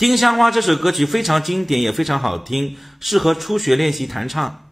丁香花这首歌曲非常经典，也非常好听，适合初学练习弹唱。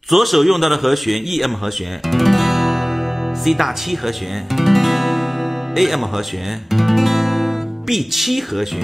左手用到的和弦，E M 和弦，C 大七和弦，A M 和弦，B 七和弦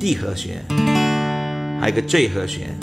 ，D 和弦，还有个 J 和弦。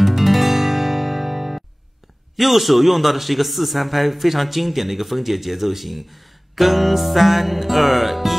右手用到的是一个四三拍，非常经典的一个分解节奏型，跟三二一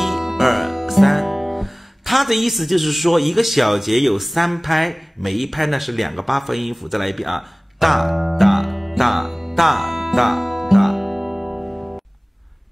二三。它的意思就是说，一个小节有三拍，每一拍呢是两个八分音符。再来一遍啊，大大大大大大。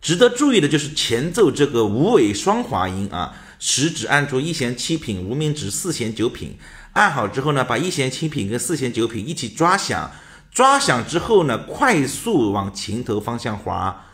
值得注意的就是前奏这个五尾双滑音啊，食指按住一弦七品，无名指四弦九品，按好之后呢，把一弦七品跟四弦九品一起抓响。抓响之后呢，快速往琴头方向滑。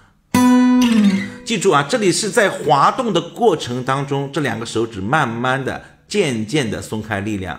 记住啊，这里是在滑动的过程当中，这两个手指慢慢的、渐渐的松开力量。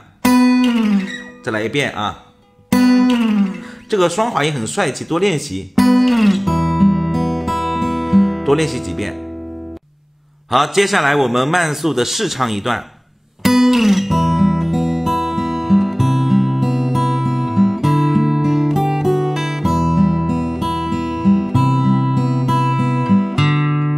再来一遍啊，这个双滑音很帅气，多练习，多练习几遍。好，接下来我们慢速的试唱一段。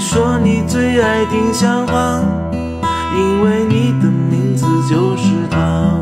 说你最爱丁香花，因为你的名字就是它。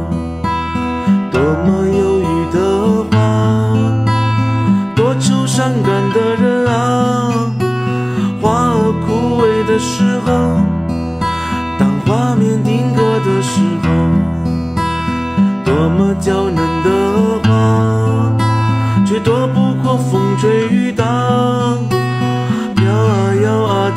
多么忧郁的花，多愁善感的人啊。花儿枯萎的时候，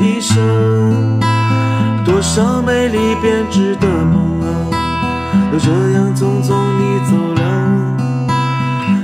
一生，多少美丽编织的梦啊，就这样匆匆你走了，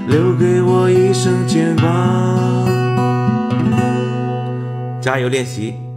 留给我一生牵挂。加油练习。